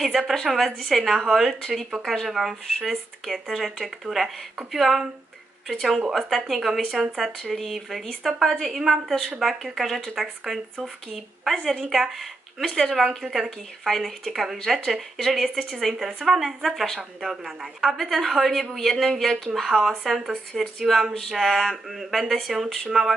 Hej, zapraszam Was dzisiaj na haul, czyli pokażę Wam wszystkie te rzeczy, które kupiłam w przeciągu ostatniego miesiąca, czyli w listopadzie i mam też chyba kilka rzeczy tak z końcówki października. Myślę, że mam kilka takich fajnych, ciekawych rzeczy. Jeżeli jesteście zainteresowane, zapraszam do oglądania. Aby ten haul nie był jednym wielkim chaosem, to stwierdziłam, że mm, będę się trzymała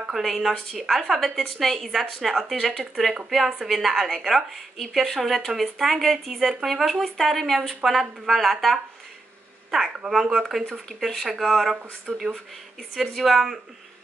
kolejności alfabetycznej i zacznę od tych rzeczy, które kupiłam sobie na Allegro. I pierwszą rzeczą jest Tangle Teaser, ponieważ mój stary miał już ponad dwa lata. Tak, bo mam go od końcówki pierwszego roku studiów i stwierdziłam,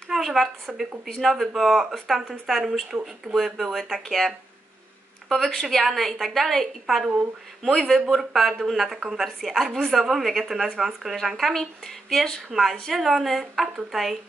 no, że warto sobie kupić nowy, bo w tamtym starym już tu igły były takie powykrzywiane i tak dalej i padł, mój wybór padł na taką wersję arbuzową, jak ja to nazywam z koleżankami. Wierzch ma zielony, a tutaj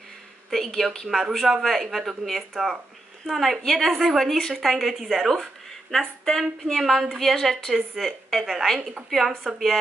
te igiełki ma różowe i według mnie jest to no, jeden z najładniejszych Tangle Teaserów. Następnie mam dwie rzeczy z Eveline i kupiłam sobie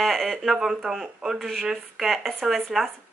y, nową tą odżywkę SOS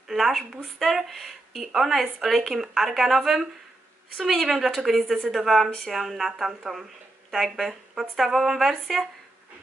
Lash Booster i ona jest olejkiem arganowym. W sumie nie wiem dlaczego nie zdecydowałam się na tamtą tak jakby podstawową wersję,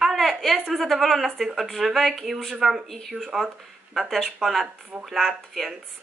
ale ja jestem zadowolona z tych odżywek i używam ich już od chyba też ponad dwóch lat, więc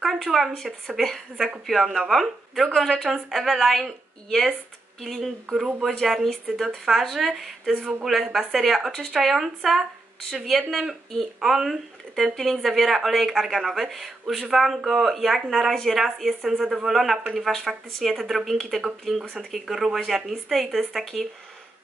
kończyła mi się, to sobie zakupiłam nową. Drugą rzeczą z Eveline jest peeling gruboziarnisty do twarzy. To jest w ogóle chyba seria oczyszczająca, trzy w jednym i on, ten peeling zawiera olejek arganowy. Używam go jak na razie raz i jestem zadowolona, ponieważ faktycznie te drobinki tego peelingu są takie gruboziarniste i to jest taki,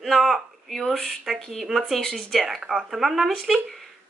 no już taki mocniejszy zdzierak. O, to mam na myśli.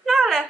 No ale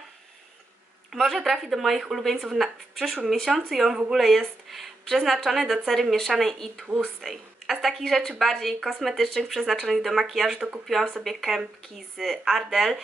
może trafi do moich ulubieńców na, w przyszłym miesiącu i on w ogóle jest przeznaczony do cery mieszanej i tłustej. A z takich rzeczy bardziej kosmetycznych, przeznaczonych do makijażu, to kupiłam sobie kępki z Ardell.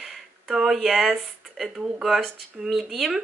To jest długość medium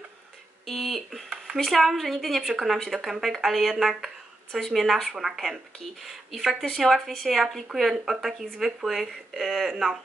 i myślałam, że nigdy nie przekonam się do kępek, ale jednak coś mnie naszło na kępki. I faktycznie łatwiej się je aplikuje od takich zwykłych, yy, no,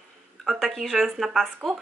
od takich rzęs na pasku.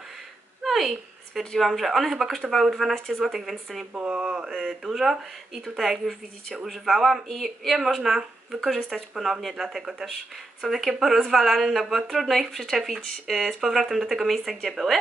No i stwierdziłam, że one chyba kosztowały 12 zł, więc to nie było y, dużo. I tutaj, jak już widzicie, używałam i je można wykorzystać ponownie, dlatego też są takie porozwalane, no bo trudno ich przyczepić y, z powrotem do tego miejsca, gdzie były.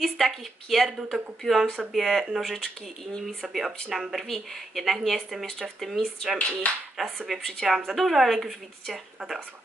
I z takich pierdół to kupiłam sobie nożyczki i nimi sobie obcinam brwi. Jednak nie jestem jeszcze w tym mistrzem i raz sobie przycięłam za dużo, ale jak już widzicie, odrosło.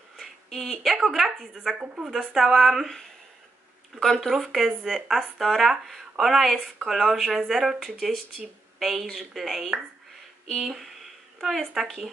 I jako gratis do zakupów dostałam konturówkę z Astora. Ona jest w kolorze 030 Beige Glaze i to jest taki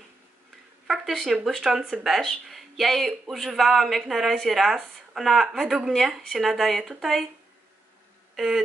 faktycznie błyszczący beż. Ja jej używałam jak na razie raz. Ona według mnie się nadaje tutaj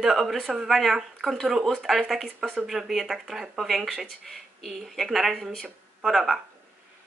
do obrysowywania konturu ust, ale w taki sposób, żeby je tak trochę powiększyć i jak na razie mi się podoba.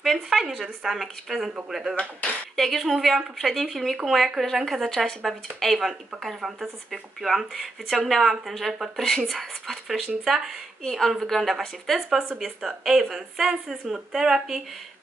Więc fajnie, że dostałam jakiś prezent w ogóle do zakupu. Jak już mówiłam w poprzednim filmiku, moja koleżanka zaczęła się bawić w Avon i pokażę Wam to, co sobie kupiłam. Wyciągnęłam ten żel pod prysznica, spod prysznica i on wygląda właśnie w ten sposób. Jest to Avon Senses Mood Therapy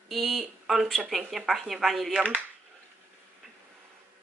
i on przepięknie pachnie wanilią.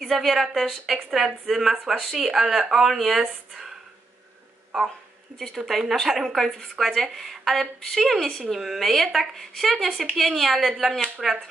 I zawiera też ekstrakt z masła shea, ale on jest... O, gdzieś tutaj na szarym końcu w składzie, ale przyjemnie się nim myje, tak średnio się pieni, ale dla mnie akurat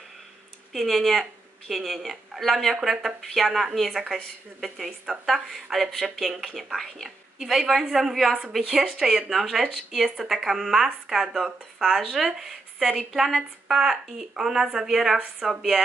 pienienie, pienienie, dla mnie akurat ta piana nie jest jakaś zbytnio istotna, ale przepięknie pachnie. I w Avon zamówiłam sobie jeszcze jedną rzecz. Jest to taka maska do twarzy z serii Planet Spa i ona zawiera w sobie,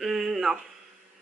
mm, no,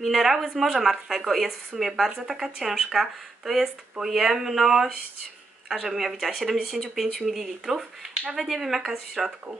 minerały z Morza Martwego i jest w sumie bardzo taka ciężka. To jest pojemność a żebym ja widziała, 75 ml. Nawet nie wiem jaka jest w środku.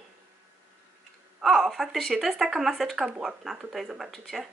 O, faktycznie, to jest taka maseczka błotna, tutaj zobaczycie.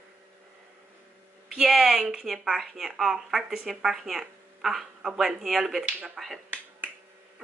Pięknie pachnie, o, faktycznie pachnie, a, obłędnie, ja lubię takie zapachy.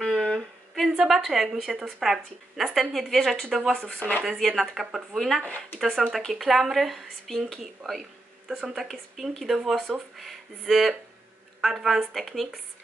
Mm, więc zobaczę jak mi się to sprawdzi. Następnie dwie rzeczy do włosów, w sumie to jest jedna taka podwójna i to są takie klamry, spinki, oj, to są takie spinki do włosów z Advanced Techniques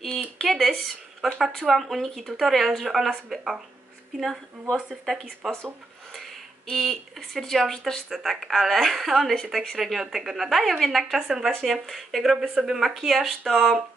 i kiedyś podpatrzyłam u Niki tutorial, że ona sobie, o, spina włosy w taki sposób. I stwierdziłam, że też chcę tak, ale one się tak średnio do tego nadają, jednak czasem właśnie jak robię sobie makijaż, to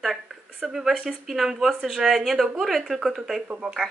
tak sobie właśnie spinam włosy, że nie do góry, tylko tutaj po bokach.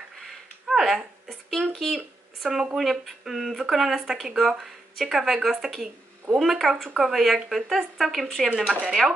Ale spinki są ogólnie mm, wykonane z takiego ciekawego, z takiej gumy kauczukowej jakby, to jest całkiem przyjemny materiał.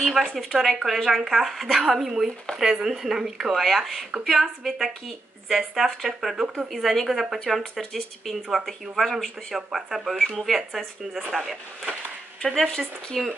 I właśnie wczoraj koleżanka dała mi mój prezent na Mikołaja. Kupiłam sobie taki zestaw trzech produktów i za niego zapłaciłam 45 zł i uważam, że to się opłaca, bo już mówię, co jest w tym zestawie. Przede wszystkim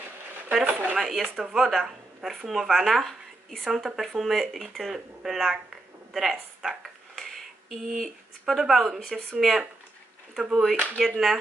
perfumy. Jest to woda perfumowana i są to perfumy Little Black Dress, tak. I spodobały mi się w sumie, to były jedne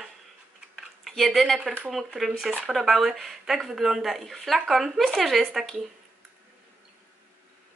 jedyne perfumy, które mi się spodobały. Tak wygląda ich flakon. Myślę, że jest taki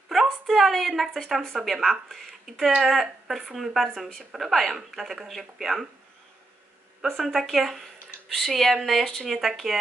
prosty, ale jednak coś tam w sobie ma. I te perfumy bardzo mi się podobają, dlatego też je kupiłam. Bo są takie przyjemne, jeszcze nie takie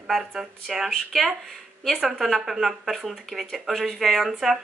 bardzo ciężkie. Nie są to na pewno perfumy takie, wiecie, orzeźwiające.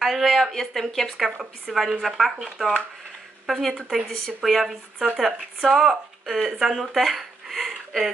Ale że ja jestem kiepska w opisywaniu zapachów, to pewnie tutaj gdzieś się pojawi, co, te, co yy, za nutę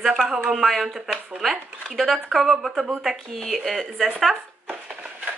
zapachową mają te perfumy. I dodatkowo, bo to był taki y, zestaw,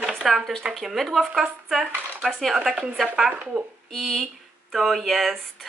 dostałam też takie mydło w kostce, właśnie o takim zapachu i to jest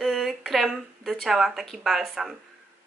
y, krem do ciała, taki balsam.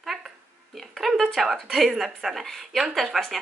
Tak? Nie, krem do ciała tutaj jest napisane. I on też właśnie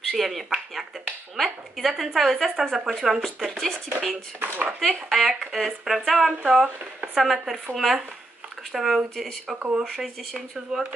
przyjemnie pachnie jak te perfumy. I za ten cały zestaw zapłaciłam 45 zł, a jak sprawdzałam to same perfumy kosztował gdzieś około 60 zł.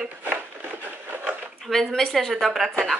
Więc myślę, że dobra cena.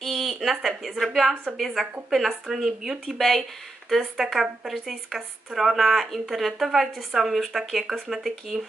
I następnie zrobiłam sobie zakupy na stronie Beauty Bay. To jest taka brytyjska strona internetowa, gdzie są już takie kosmetyki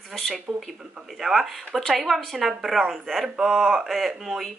z wyższej półki bym powiedziała. Poczaiłam się na bronzer, bo y, mój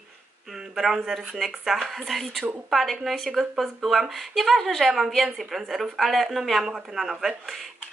bronzer z NYXa zaliczył upadek, no i się go pozbyłam. Nieważne, że ja mam więcej bronzerów, ale no miałam ochotę na nowy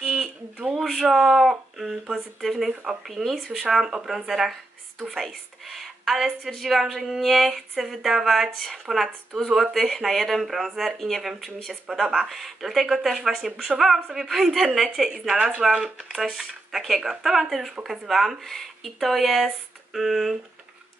i dużo mm, pozytywnych opinii słyszałam o bronzerach z Too Faced. Ale stwierdziłam, że nie chcę wydawać ponad 100 zł na jeden bronzer i nie wiem, czy mi się spodoba. Dlatego też właśnie buszowałam sobie po internecie i znalazłam coś takiego. To Wam też już pokazywałam i to jest... Mm,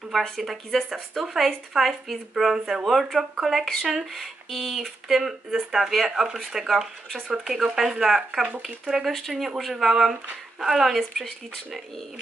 właśnie taki zestaw Too Faced 5 Piece Bronzer Wardrobe Collection i w tym zestawie oprócz tego przesłodkiego pędzla Kabuki, którego jeszcze nie używałam, no ale on jest prześliczny i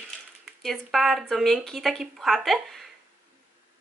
jest bardzo miękki, taki puchaty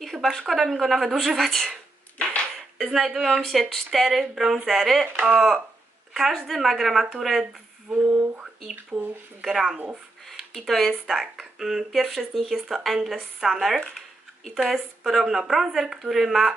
i chyba szkoda mi go nawet używać. Znajdują się cztery bronzery, o każdy ma gramaturę 2,5 gramów i to jest tak, mm, pierwszy z nich jest to Endless Summer i to jest podobno bronzer, który ma,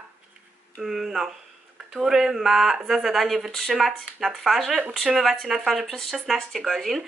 mm, no, który ma za zadanie wytrzymać na twarzy, utrzymywać się na twarzy przez 16 godzin.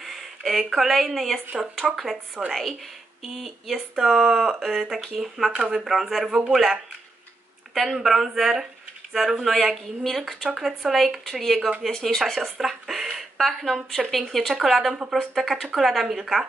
Y, kolejny jest to Chocolate Soleil i jest to y, taki matowy bronzer. W ogóle ten bronzer zarówno jak i Milk Chocolate Soleil, czyli jego jaśniejsza siostra, pachną przepięknie czekoladą, po prostu taka czekolada Milka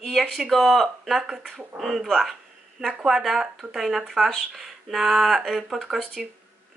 i jak się go nakłada tutaj na twarz, na y, podkości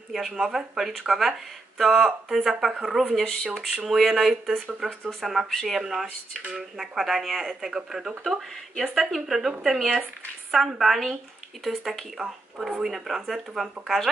jarzmowe, policzkowe, to ten zapach również się utrzymuje, no i to jest po prostu sama przyjemność mm, nakładanie tego produktu. I ostatnim produktem jest Sun Bunny i to jest taki, o, podwójny bronzer, tu Wam pokażę.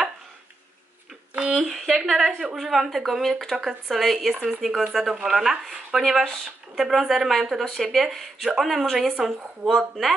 I jak na razie używam tego Milk Chocolate Soleil jestem z niego zadowolona, ponieważ te bronzery mają to do siebie, że one może nie są chłodne,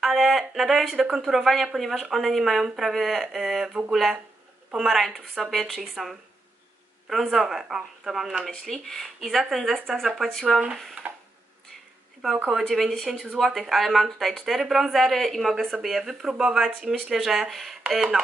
ale nadają się do konturowania, ponieważ one nie mają prawie y, w ogóle pomarańczu w sobie, czyli są brązowe, o, to mam na myśli. I za ten zestaw zapłaciłam chyba około 90 zł, ale mam tutaj cztery bronzery i mogę sobie je wypróbować i myślę, że y, no,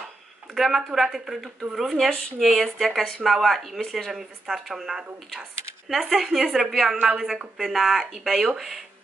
gramatura tych produktów również nie jest jakaś mała i myślę, że mi wystarczą na długi czas. Następnie zrobiłam małe zakupy na eBayu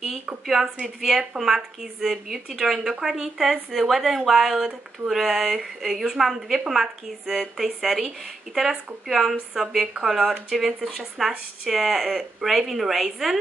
i kupiłam sobie dwie pomadki z Beauty Joint, dokładniej te z Wet n Wild, których y, już mam dwie pomadki z tej serii i teraz kupiłam sobie kolor 916 y, Raven Raisin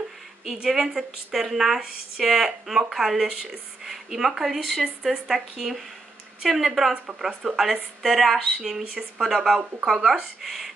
i 914 Mocha Licious i Mocha Licious to jest taki ciemny brąz po prostu, ale strasznie mi się spodobał u kogoś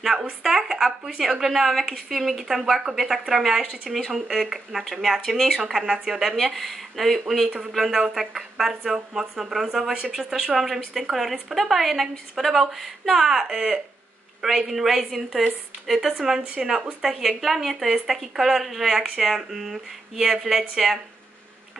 na ustach, a później oglądałam jakiś filmik i tam była kobieta, która miała jeszcze ciemniejszą, yy, znaczy miała ciemniejszą karnację ode mnie, no i u niej to wyglądało tak bardzo mocno brązowo, się przestraszyłam, że mi się ten kolor nie spodoba, ale jednak mi się spodobał, no a yy, Raven Raisin to jest y, to, co mam dzisiaj na ustach i jak dla mnie to jest taki kolor, że jak się mm, je w lecie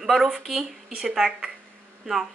borówki i się tak, no,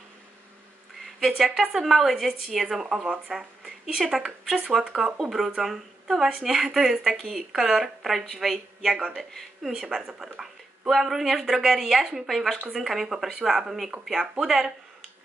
Wiecie, jak czasem małe dzieci jedzą owoce i się tak przesłodko ubrudzą, to właśnie to jest taki kolor prawdziwej jagody. Mi się bardzo podoba. Byłam również w drogerii Jaśmi, ponieważ kuzynka mnie poprosiła, abym jej kupiła puder.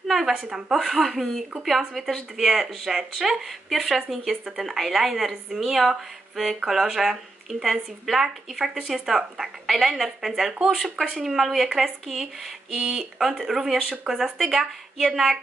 No i właśnie tam poszłam i kupiłam sobie też dwie rzeczy. Pierwsza z nich jest to ten eyeliner z Mio w kolorze Intensive Black i faktycznie jest to tak, eyeliner w pędzelku, szybko się nim maluje kreski i on również szybko zastyga, jednak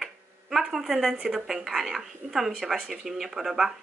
ma taką tendencję do pękania i to mi się właśnie w nim nie podoba.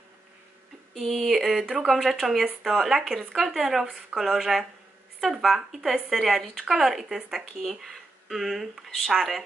I y, drugą rzeczą jest to lakier z Golden Rose w kolorze 102 i to jest seria Rich Color i to jest taki mm, szary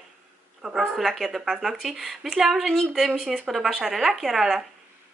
po prostu lakier do paznokci. Myślałam, że nigdy mi się nie spodoba szary lakier, ale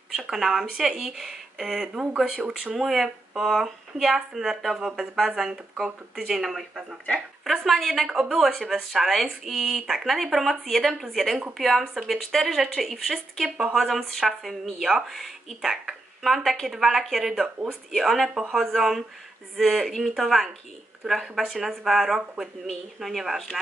przekonałam się i y, długo się utrzymuje, bo ja standardowo bez bazań to po tydzień na moich paznokciach. W Rossmanie jednak obyło się bez szaleństw i tak, na tej promocji 1 plus 1 kupiłam sobie cztery rzeczy i wszystkie pochodzą z szafy Mio. I tak, mam takie dwa lakiery do ust i one pochodzą z limitowanki, która chyba się nazywa Rock With Me, no nieważne.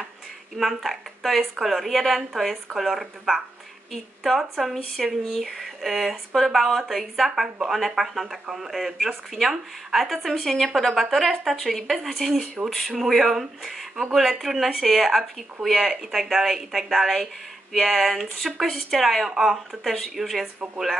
I mam tak, to jest kolor 1, to jest kolor 2. I to, co mi się w nich y, spodobało, to ich zapach, bo one pachną taką y, brzoskwinią, ale to, co mi się nie podoba, to reszta, czyli beznadziejnie się utrzymują, w ogóle trudno się je aplikuje i tak dalej, i tak dalej, więc szybko się ścierają. O, to też już jest w ogóle,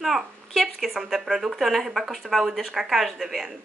no, kiepskie są te produkty, one chyba kosztowały dyszka każdy, więc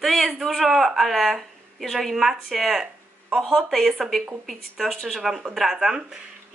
to nie jest dużo, ale jeżeli macie ochotę je sobie kupić, to szczerze Wam odradzam.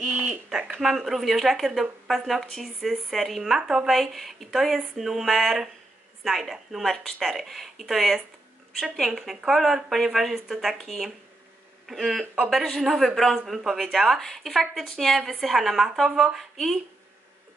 I tak, mam również lakier do paznokci z serii matowej i to jest numer, znajdę, numer 4. I to jest przepiękny kolor, ponieważ jest to taki mm, oberżynowy brąz bym powiedziała i faktycznie wysycha na matowo i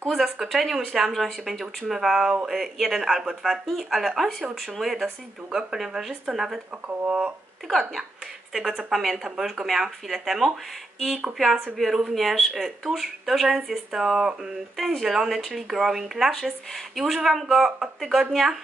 ku zaskoczeniu myślałam, że on się będzie utrzymywał y, jeden albo dwa dni, ale on się utrzymuje dosyć długo, ponieważ jest to nawet około tygodnia, z tego co pamiętam, bo już go miałam chwilę temu. I kupiłam sobie również y, tusz do rzęs, jest to mm, ten zielony, czyli Growing Lashes i używam go od tygodnia.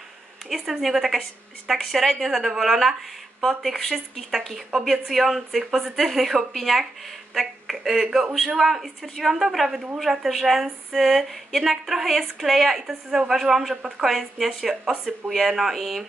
Jestem z niego taka, tak średnio zadowolona, po tych wszystkich takich obiecujących, pozytywnych opiniach tak y, go użyłam i stwierdziłam, dobra, wydłuża te rzęsy, jednak trochę je skleja i to co zauważyłam, że pod koniec dnia się osypuje, no i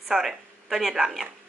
sorry, to nie dla mnie.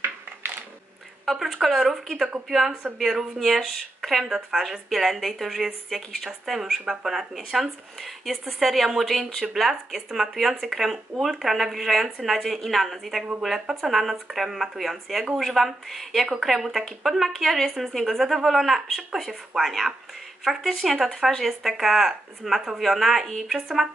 Oprócz kolorówki to kupiłam sobie również krem do twarzy z Bielendy i to już jest jakiś czas temu, już chyba ponad miesiąc. Jest to seria Młodzieńczy Blask, jest to matujący krem ultra nawilżający na dzień i na noc. I tak w ogóle po co na noc krem matujący? Ja go używam jako kremu taki pod makijaż, jestem z niego zadowolona, szybko się wchłania. Faktycznie ta twarz jest taka zmatowiona i przez co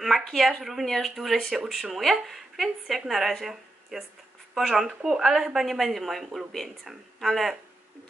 makijaż również dłużej się utrzymuje, więc jak na razie jest porządku, ale chyba nie będzie moim ulubieńcem. Ale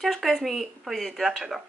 ciężko jest mi powiedzieć dlaczego.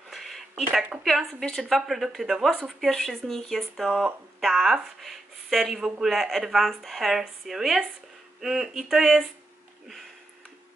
I tak, kupiłam sobie jeszcze dwa produkty do włosów. Pierwszy z nich jest to Dove z serii w ogóle Advanced Hair Series. Mm, I to jest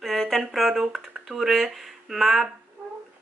y, ten produkt, który ma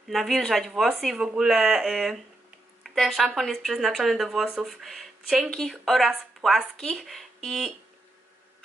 nawilżać włosy i w ogóle y, ten szampon jest przeznaczony do włosów cienkich oraz płaskich i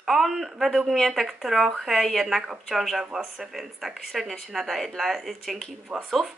on według mnie tak trochę jednak obciąża włosy, więc tak średnio się nadaje dla cienkich włosów.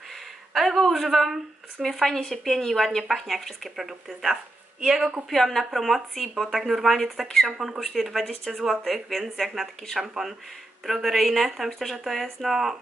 Ale go używam, w sumie fajnie się pieni i ładnie pachnie jak wszystkie produkty z DAF. I ja go kupiłam na promocji, bo tak normalnie to taki szampon kosztuje 20 zł, więc jak na taki szampon drogeryjny, to myślę, że to jest no...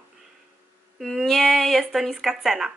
Nie jest to niska cena.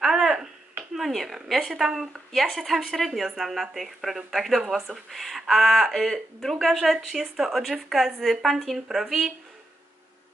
Ale no nie wiem, ja się tam, ja się tam średnio znam na tych produktach do włosów. A y, druga rzecz jest to odżywka z Pantene Pro V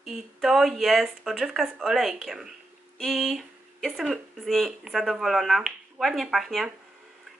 i to jest odżywka z olejkiem. I jestem z niej zadowolona, ładnie pachnie.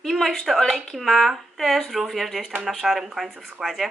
Mimo iż te olejki ma też również gdzieś tam na szarym końcu w składzie,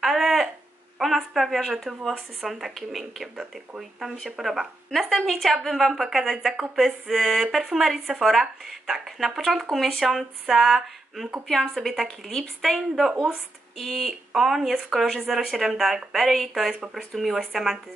ale ona sprawia, że te włosy są takie miękkie w dotyku i to mi się podoba. Następnie chciałabym Wam pokazać zakupy z perfumerii Sephora. Tak, na początku miesiąca mm, kupiłam sobie taki lip stain do ust i on jest w kolorze 07 Dark Berry. To jest po prostu miłość Samanty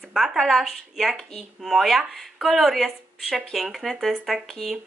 z Batalash, jak i moja. Kolor jest przepiękny, to jest taki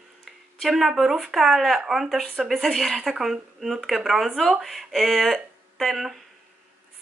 ciemna borówka, ale on też sobie zawiera taką nutkę brązu. Yy, ten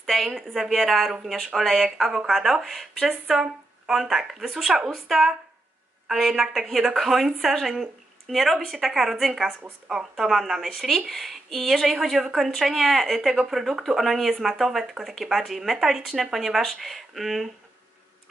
Stain zawiera również olejek awokado, przez co on tak wysusza usta, ale jednak tak nie do końca, że nie robi się taka rodzynka z ust. O, to mam na myśli. I jeżeli chodzi o wykończenie y, tego produktu, ono nie jest matowe, tylko takie bardziej metaliczne, ponieważ mm,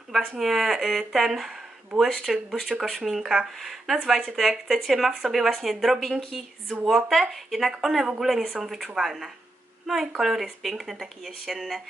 właśnie y, ten błyszczyk, błyszczyko szminka, nazywajcie to jak chcecie, ma w sobie właśnie drobinki złote, jednak one w ogóle nie są wyczuwalne. No i kolor jest piękny, taki jesienny.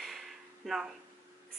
No.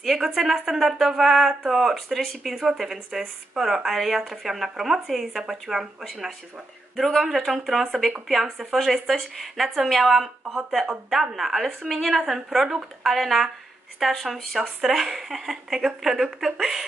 Jego cena standardowa to 45 zł, więc to jest sporo, ale ja trafiłam na promocję i zapłaciłam 18 zł. Drugą rzeczą, którą sobie kupiłam w Sephorze jest coś, na co miałam ochotę od dawna, ale w sumie nie na ten produkt, ale na starszą siostrę tego produktu.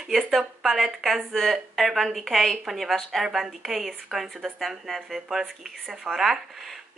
Jest to paletka z Urban Decay, ponieważ Urban Decay jest w końcu dostępne w polskich Sephorach.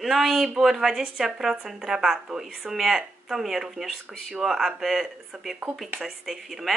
No i było 20% rabatu i w sumie to mnie również skusiło, aby sobie kupić coś z tej firmy.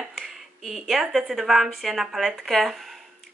I ja zdecydowałam się na paletkę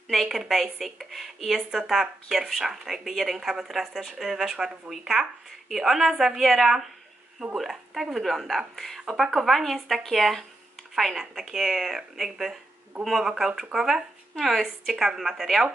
Naked Basic i jest to ta pierwsza, tak jakby jedynka, bo teraz też y, weszła dwójka. I ona zawiera w ogóle, tak wygląda. Opakowanie jest takie fajne, takie jakby gumowo-kauczukowe. No jest ciekawy materiał.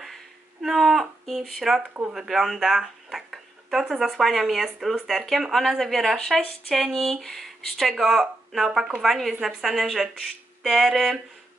No i w środku wygląda tak. To, co zasłaniam jest lusterkiem. Ona zawiera 6 cieni, z czego na opakowaniu jest napisane, że 4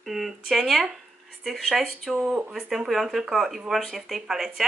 mm, cienie z tych 6 występują tylko i wyłącznie w tej palecie.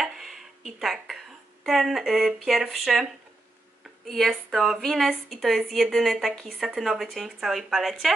I tak, ten y, pierwszy jest to Venus i to jest jedyny taki satynowy cień w całej palecie.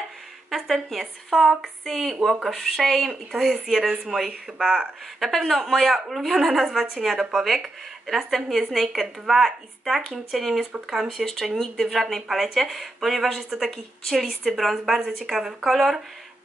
Następnie jest Foxy, Walk of Shame i to jest jeden z moich chyba, na pewno moja ulubiona nazwa cienia do powiek. Następnie jest Naked 2 i z takim cieniem nie spotkałam się jeszcze nigdy w żadnej palecie, ponieważ jest to taki cielisty brąz, bardzo ciekawy kolor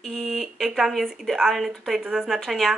i jak dla mnie jest idealny tutaj do zaznaczenia,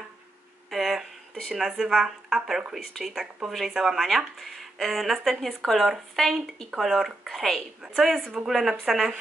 e, to się nazywa Upper Crease, czyli tak powyżej załamania. E, następnie jest kolor Faint i kolor Crave. Co jest w ogóle napisane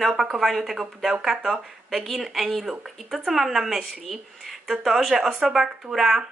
na opakowaniu tego pudełka to Begin Any Look. I to co mam na myśli to to, że osoba, która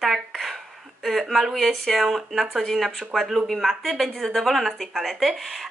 tak y, maluje się na co dzień, na przykład lubi maty, będzie zadowolona z tej palety,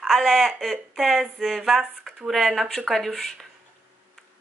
ale y, te z Was, które na przykład już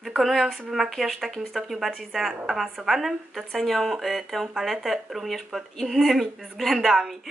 wykonują sobie makijaż w takim stopniu bardziej zaawansowanym, docenią y, tę paletę również pod innymi względami.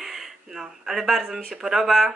No, ale bardzo mi się podoba.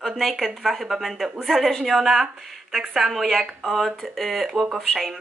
Od Naked 2 chyba będę uzależniona, tak samo jak od y, Walk of Shame.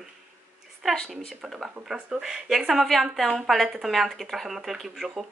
Strasznie mi się podoba po prostu. Jak zamawiałam tę paletę, to miałam takie trochę motylki w brzuchu.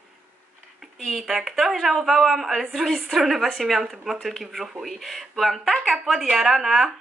I tak trochę żałowałam, ale z drugiej strony właśnie miałam te motylki w brzuchu i byłam taka podjarana.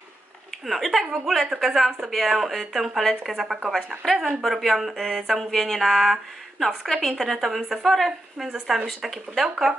No i tak w ogóle to kazałam sobie y, tę paletkę zapakować na prezent, bo robiłam y, zamówienie na, no, w sklepie internetowym Sephory, więc dostałam jeszcze takie pudełko.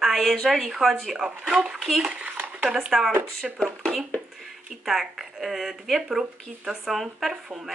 A jeżeli chodzi o próbki, to dostałam trzy próbki. I tak, y, dwie próbki to są perfumy.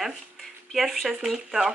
Pierwsze z nich to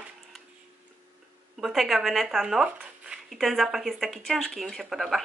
Bottega Veneta Not i ten zapach jest taki ciężki i mi się podoba.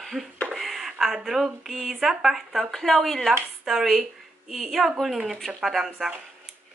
A drugi zapach to Chloe Love Story i ja ogólnie nie przepadam za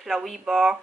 Chloe, bo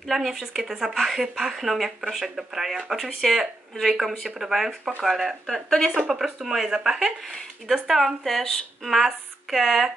dla mnie wszystkie te zapachy pachną jak proszek do prania. Oczywiście, jeżeli komuś się podobają, spoko, ale to, to nie są po prostu moje zapachy. I dostałam też maskę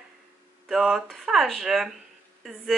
do twarzy z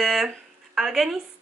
Algenist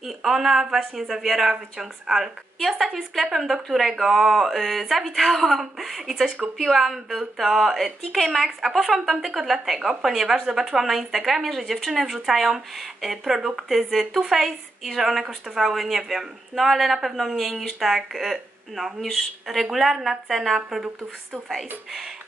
i ona właśnie zawiera wyciąg z alg. I ostatnim sklepem, do którego y, zawitałam i coś kupiłam, był to y, TK Maxx, a poszłam tam tylko dlatego, ponieważ zobaczyłam na Instagramie, że dziewczyny wrzucają y, produkty z Too Faced i że one kosztowały, nie wiem, no ale na pewno mniej niż tak, y, no, niż regularna cena produktów z Too Faced.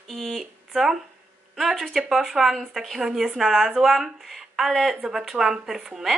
I co? No oczywiście poszłam, nic takiego nie znalazłam, ale zobaczyłam perfumy.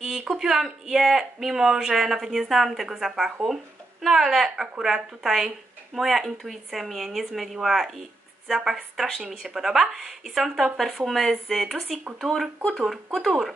I kupiłam je, mimo że nawet nie znałam tego zapachu. No ale akurat tutaj moja intuicja mnie nie zmyliła i zapach strasznie mi się podoba. I są to perfumy z Juicy Couture, Couture, Couture.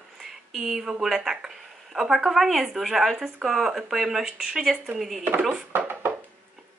I w ogóle tak. Opakowanie jest duże, ale to jest tylko pojemność 30 ml.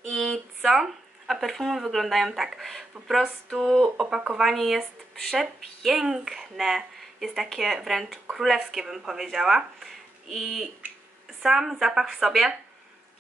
I co? A perfumy wyglądają tak. Po prostu opakowanie jest przepiękne jest takie wręcz królewskie bym powiedziała i sam zapach w sobie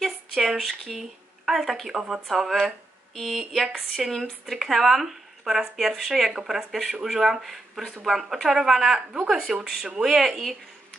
jest ciężki, ale taki owocowy i jak się nim stryknęłam po raz pierwszy, jak go po raz pierwszy użyłam, po prostu byłam oczarowana, długo się utrzymuje i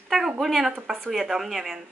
tak ogólnie no to pasuje do mnie, więc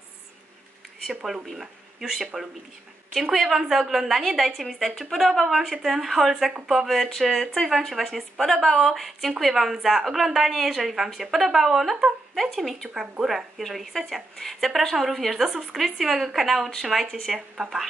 się polubimy. Już się polubiliśmy. Dziękuję Wam za oglądanie. Dajcie mi znać, czy podobał Wam się ten haul zakupowy, czy coś Wam się właśnie spodobało. Dziękuję Wam za oglądanie. Jeżeli Wam się podobało, no to dajcie mi kciuka w górę, jeżeli chcecie. Zapraszam również do subskrypcji mojego kanału. Trzymajcie się. Pa, pa.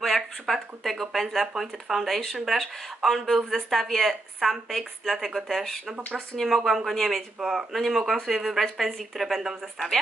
Bo jak w przypadku tego pędzla Pointed Foundation Brush, on był w zestawie Sampix, dlatego też no po prostu nie mogłam go nie mieć, bo no nie mogłam sobie wybrać pędzli, które będą w zestawie.